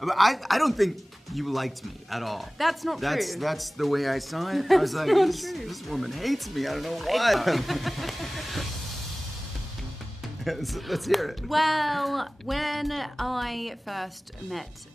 But I, I don't think you liked me at all. That's not that's, true. That's the way I saw it. I was like, this, this woman hates me. I don't know why. So Let's hear it. Well, when I first met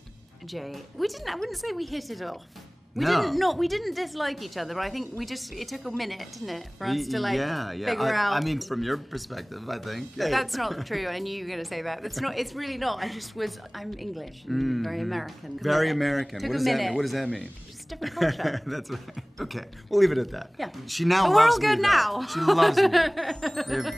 Jay, we didn't. I wouldn't say we hit it off. We No. didn't. Not. We didn't dislike each other. But I think we just. It took a minute, didn't it, for us to like yeah, yeah. figure I, out. I mean, from your perspective, I think. Yeah, That's not true. I knew you were going to say that. That's not. It's really not. I just was. I'm English. and Very American. Mm-hmm. Very American. Took what a does that minute. mean? What does that mean? It's a different culture. That's right. Okay, we'll leave it at that. Yeah. She now But we're all good now. She loves me. Have-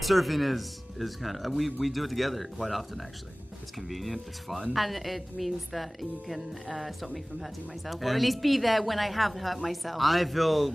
surfing is is kind of we we do it together quite often actually. It's convenient. It's fun. And it means that you can uh, stop me from hurting myself, or at least be there when I have hurt myself. I feel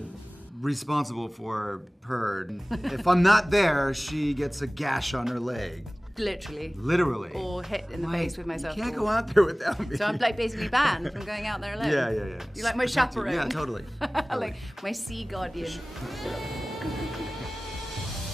responsible for her. if I'm not there, she gets a gash on her leg, Literally. literally. Or hit in the Like, face with myself. You can't go out there without me. So I'm like basically banned from going out there alone. yeah, yeah, yeah. You're like my chaperone. Yeah, totally. like my sea guardian.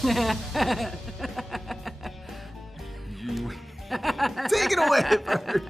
You- Take it away, Purd.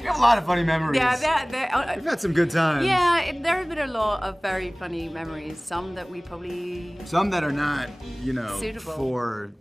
You have a lot of funny memories. Yeah, that, that, We've had some good times. yeah. There have been a lot of very funny memories. Some that we probably Some that are not, you know, Suitable. for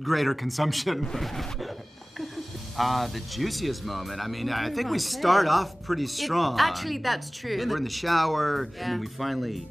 greater consumption. uh, the juiciest moment. I mean, I think we start off pretty It- strong. actually, that's true. we're in the shower, Yeah. and we finally,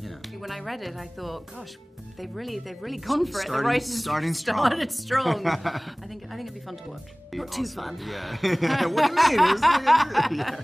you know. when I read it, I thought, gosh, they've really, they've really gone for it. Starting- the writers starting strong. started strong. I think, I think it'd be fun to watch. Not too fun. Yeah. what do you mean? Like- yeah.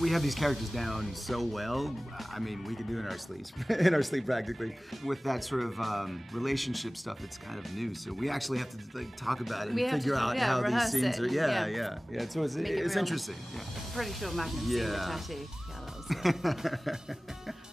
We have these characters down so well. I mean, we could do it in our sleeps, in our sleep practically. With that sort of um, relationship stuff, it's kind of new. So we actually have to like talk about it We and figure to, out yeah, how these scenes it, are. Yeah, yeah. yeah, yeah. So it's, Make it it's interesting. Yeah. Pretty sure Magnum's seen the Yeah. tattoo. Yeah, that was.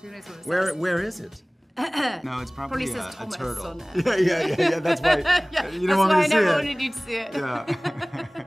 Who knows what it Where says? where is it? no, it's probably, Probably a, says a Thomas turtle. on it. Yeah, yeah, yeah, yeah. That's why yeah, you that's don't want why me I to see never it. wanted you to see it. Yeah.